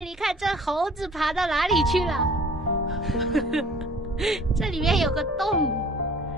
你看这猴子爬到哪里去了？这里面有个洞。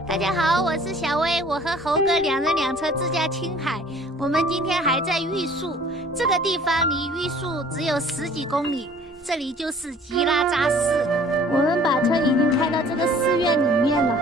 大家好，我是小薇，我和猴哥两人两车自驾青海。我们今天还在玉树，这个地方离玉树只有十几公里，这里就是吉拉扎寺。我们把车已经开到这个寺院里面了。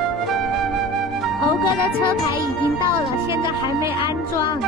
猴哥的车牌已经到了，现在还没安装。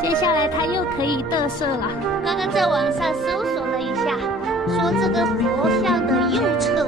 接下来他又可以嘚瑟了。刚刚在网上搜索了一下，说这个佛像的右侧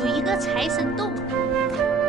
有一个财神洞，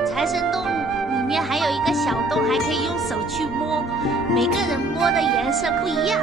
财神洞里面还有一个小洞，还可以用手去摸，每个人摸的颜色不一样。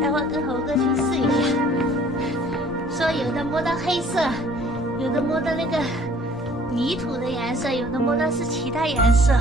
待会跟猴哥去试一下，说有的摸到黑色，有的摸到那个泥土的颜色，有的摸到是其他颜色。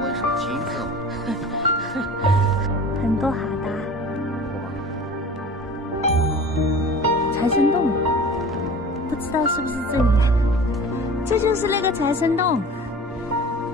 摸一手金色，很多哈达，财神洞，不知道是不是这里。啊？这就是那个财神洞，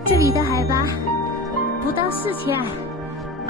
这里的海拔不到四千，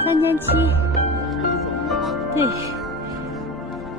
三千七。对，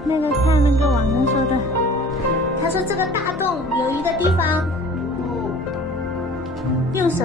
那个看那个网上说的，他说这个大洞有一个地方，用手，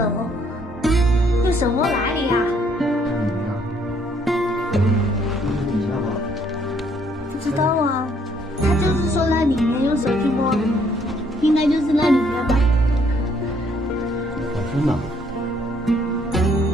用手摸哪里啊？里面用手去摸，应该就是那里面吧。好深呐，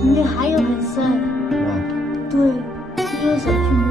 里面还有很深，是吧？对，是用手去摸。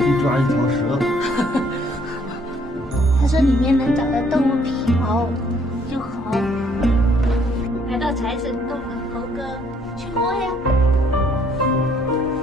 一抓一条蛇，他说里面能找到动物皮毛就好。来到财神洞了，猴哥去摸呀。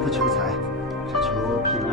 不求财，只求平安。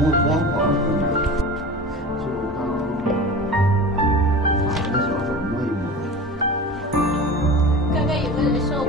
摸光光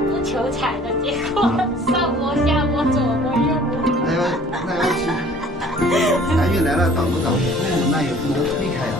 不求财的，结果 上摸下摸左摸右摸。那要那要是财运来了挡不挡不住，那也不能推开呀。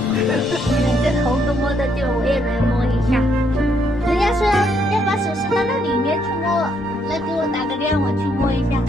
这头都摸得掉我也能摸一下。人家说要把手伸到那里面去摸，来给我打个电，我去摸一下，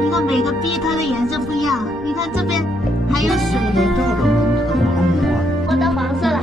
你看，每个币它的颜色不一样，你看这边还有水，不能照着摸，到黄色了，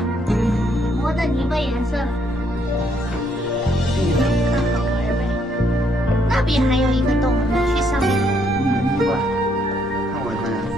摸到泥巴颜色了，看好玩呗。那边还有一个洞，你去上面。看我看颜色。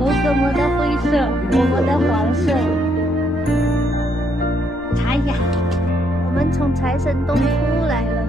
猴哥摸到灰色，我摸的黄色。查一下，我们从财神洞出来了。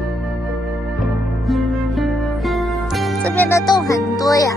这边的洞很多呀，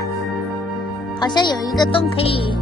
好像有一个洞可以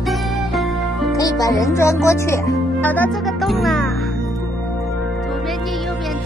可以把人钻过去。找到这个洞了，左边进右边出。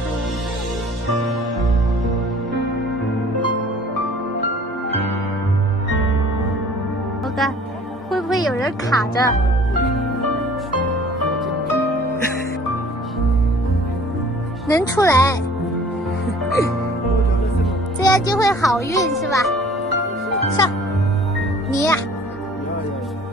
猴哥，会不会有人卡着？能出来，这样就会好运是吧？你、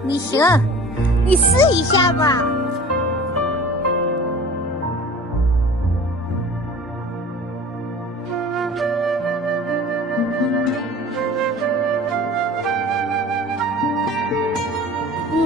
你行，你试一下吧。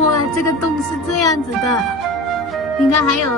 哇，这个洞是这样子的，应该还有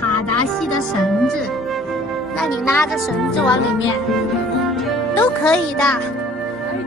哈达系的绳子，那你拉着绳子往里面都可以的，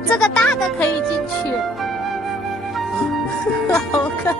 这个大的可以进去。好看。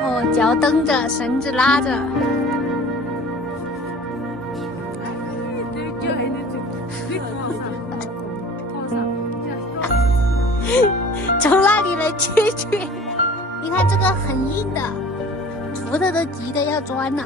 哦，脚蹬着，绳子拉着。从那里能进去？你看这个很硬的，锄头都急得要钻了。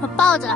我抱着，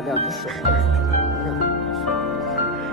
两只手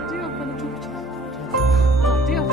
这样这样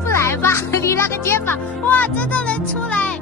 不来吧你那个肩膀哇真的能出来。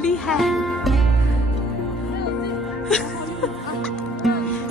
厉害。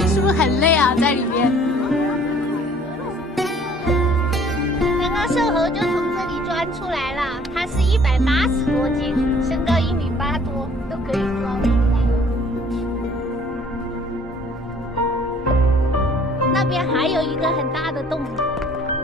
是不是很累啊在里面？出来了，它是一百八十多斤，身高一米八多，都可以装出来。那边还有一个很大的洞，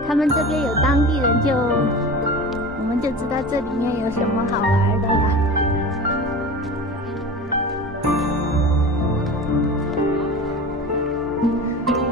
他们这边有当地人就，我们就知道这里面有什么好玩的了。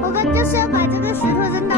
我们就是要把这个石头扔到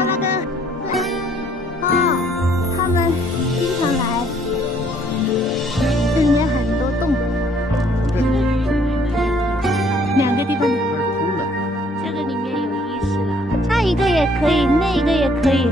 这也可以。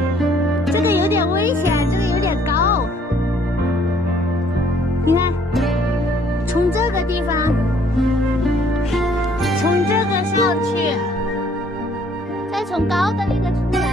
这个有点危险，这个有点高。你看，从这个地方，从这个上去，再从高的那个出来。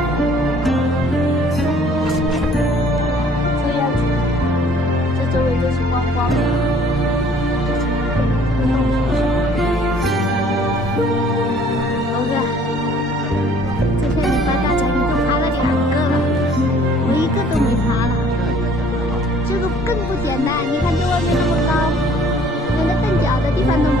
地方都没。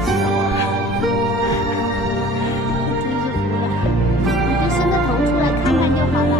真是服了，你就伸个头出来看看就好了。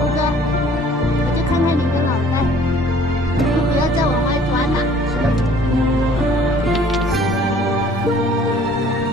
猴哥，我就看看你的脑袋，你不要再往外钻了。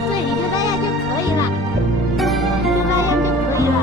对，你就那样就可以了，就那样就可以了。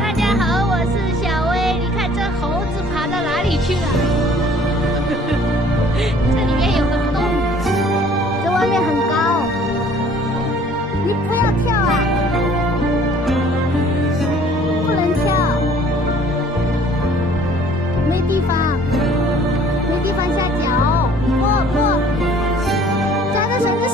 大家好，我是小薇。你看这猴子爬到哪里去了？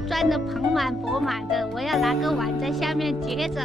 赚得盆满钵满的。我要拿个碗在下面接着，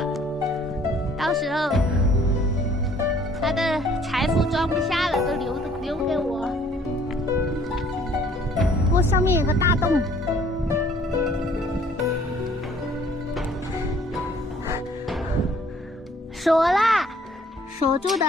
到时候他的财富装不下了，都留留给我。不过上面有个大洞。锁啦，锁住的。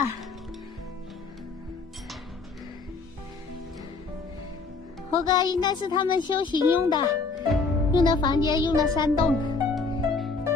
猴哥应该是他们修行用的，用的房间，用的山洞。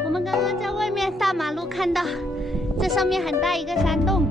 我们刚刚在外面大马路看到，这上面很大一个山洞，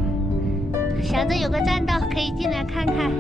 想着有个栈道可以进来看看，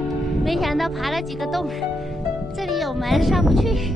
没想到爬了几个洞，这里有门上不去，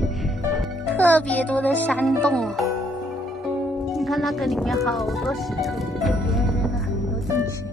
特别多的山洞哦。你看那个里面好多石头，有别人扔了很多进去，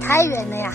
太远了呀。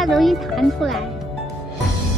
它容易弹出来，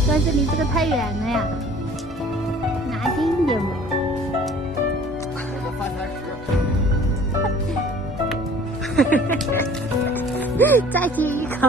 但是离这个太远了呀，拿近一点嘛。有个发财石。再接一口。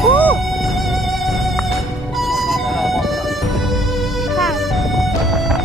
哦，看，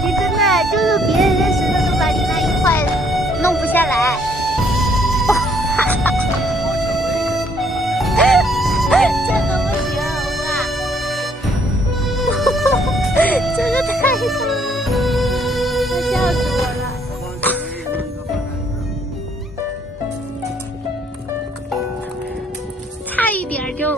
你真的就是别人的石头都把你那一块弄不下来。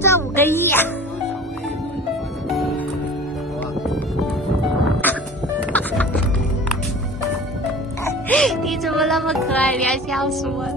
赚五个亿！你怎么那么可爱？你还笑死我了！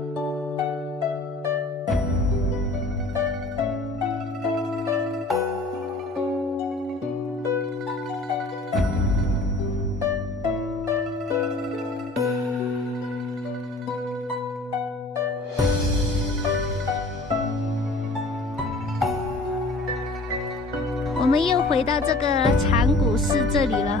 我们又回到这个长谷寺这里了。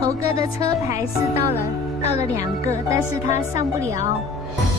猴哥的车牌是到了，到了两个，但是他上不了，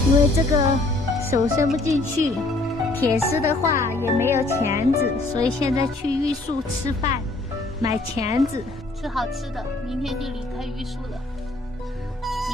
因为这个手伸不进去。铁丝的话也没有钳子，所以现在去玉树吃饭，买钳子，吃好吃的。明天就离开玉树了，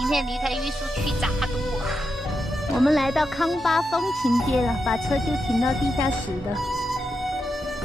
明天离开玉树去扎都。我们来到康巴风情街了，把车就停到地下室的。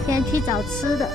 现在去找吃的，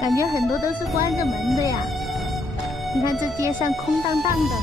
感觉很多都是关着门的呀。你看这街上空荡荡的，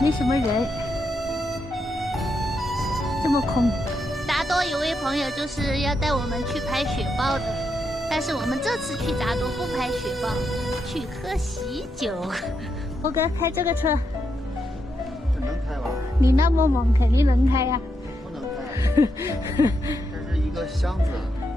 没什么人，这么空。达多有位朋友就是要带我们去拍雪豹的，但是我们这次去达多不拍雪豹，去喝喜酒。猴哥开这个车，这能开吧？你那么猛，肯定能开呀、不能开。这是一个箱子，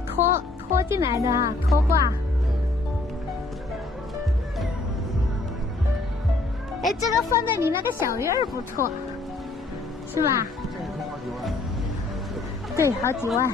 拖拖进来的啊，拖挂。哎，这个放在你那个小院儿不错，是吧？这也是好几万。对，好几万。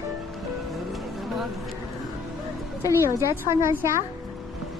这里有一家串串虾，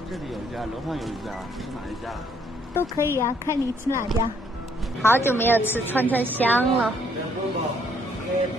这里有一家，楼上有一家，是哪一家？都可以啊，看你吃哪家。好久没有吃串串香了。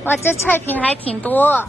哇，这菜品还挺多，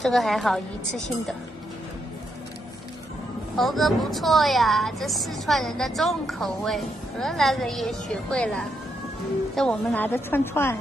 这个还好，一次性的。猴哥不错呀，这四川人的重口味，河南人也学会了。这我们拿的串串，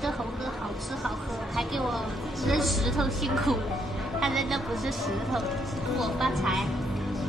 这猴哥好吃好喝，还给我扔石头，辛苦了。他扔的不是石头，是祝我发财。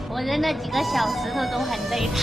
我扔了几个小石头都很累的。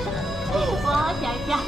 我好想笑，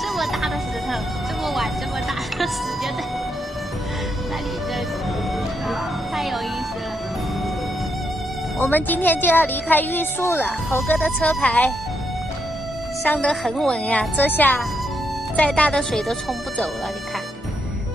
这么大的石头，这么晚这么大的时间在那里扔，太有意思了。我们今天就要离开玉树了，猴哥的车牌上得很稳呀，这下再大的水都冲不走了。你看，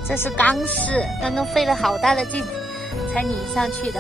这是钢丝，刚刚费了好大的劲才拧上去的，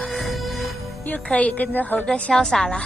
又可以跟着猴哥潇洒了。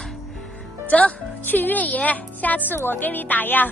走去越野，下次我给你打样。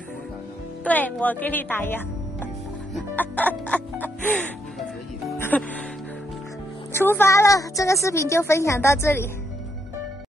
对，我给你打样。出发了，这个视频就分享到这里。